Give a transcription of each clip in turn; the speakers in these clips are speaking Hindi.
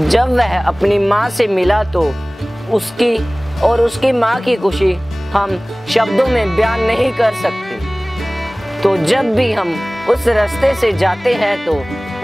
जब वह अपनी माँ से मिला तो उसकी और उसकी माँ की खुशी हम शब्दों में बयान नहीं कर सकते। तो जब भी हम उस रास्ते से जाते हैं तो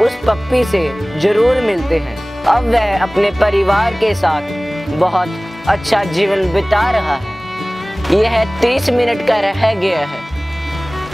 उस पप्पी से ज़रूर मिलते हैं। अब वह अपने परिवार के साथ बहुत अच्छा जीवन बिता रहा है। यह तीस मिनट का रह गया है।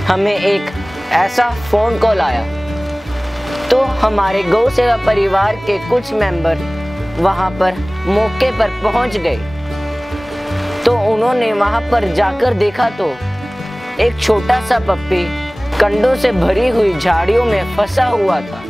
हमें एक ऐसा फ़ोन कॉल आया। तो हमारे गौ सेवा परिवार के कुछ मेंबर वहाँ पर मौके पर पहुँच गए। तो उन्होंने वहाँ पर जाकर देखा तो एक छोटा सा पप्पी कंडों से भरी हुई झाड़ियों में फंसा हुआ था।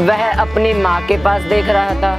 वह अपनी माँ के पास देख रहा था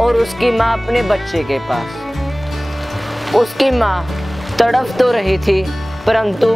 और उसकी माँ अपने बच्चे के पास। उसकी माँ तड़फ तो रही थी, परंतु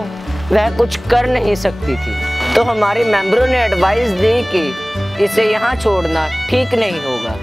वह कुछ कर नहीं सकती थी। तो हमारे मेंबरों ने एडवाइस दी कि इसे यहाँ छोड़ना ठीक नहीं होगा।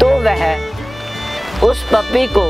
तो वह उस पपी को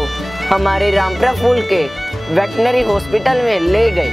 हमारे रामपुरा फूल के वेटनरी हॉस्पिटल में ले गए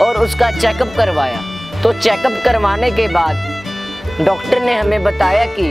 और उसका चेकअप करवाया। तो चेकअप करवाने के बाद डॉक्टर ने हमें बताया कि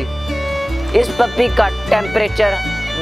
इस पपी का टेम्परेचर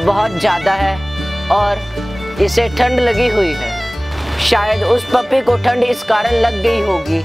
बहुत ज़्यादा है और इसे ठंड लगी हुई है। शायद उस पपी को ठंड इस कारण लग गई होगी।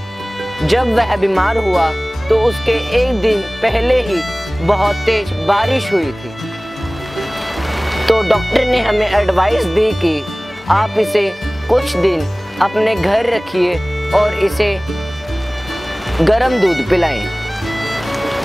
जब वह बीमार हुआ तो उसके एक दिन पहले ही बहुत तेज बारिश हुई थी। तो डॉक्टर ने हमें एडवाइस दी कि आप इसे कुछ दिन अपने घर रखिए और इसे गर्म दूध पिलाएँ।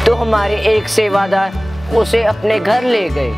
तो हमारे एक सेवादार उसे अपने घर ले गए।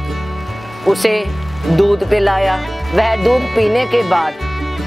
उसे दूध पिलाया। वह दूध पीने के बाद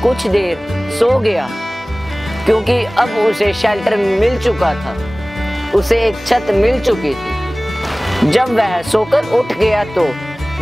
कुछ देर सो गया, क्योंकि अब उसे शेल्टर मिल चुका था। उसे एक छत मिल चुकी थी। जब वह सोकर उठ गया तो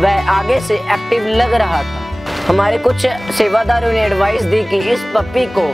वह आगे से एक्टिव लग रहा था। हमारे कुछ सेवादारों ने एडवाइस दी कि इस पप्पी को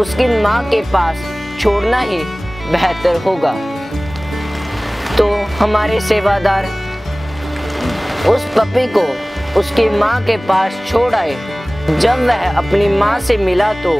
उसकी माँ के पास छोड़ना ही बेहतर होगा। तो हमारे सेवादार उस पपी को उसकी माँ के पास छोड़ आए। जब वह अपनी माँ से मिला तो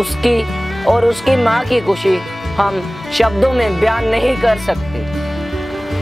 उसकी और उसकी माँ की खुशी हम शब्दों में बयान नहीं कर सकते।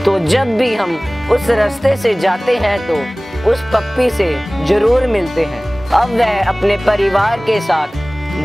तो जब भी हम उस रास्ते से जाते हैं तो उस पप्पी से ज़रूर मिलते हैं। अब वह अपने परिवार के साथ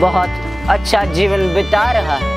बहुत अच्छा जीवन बिता रहा है।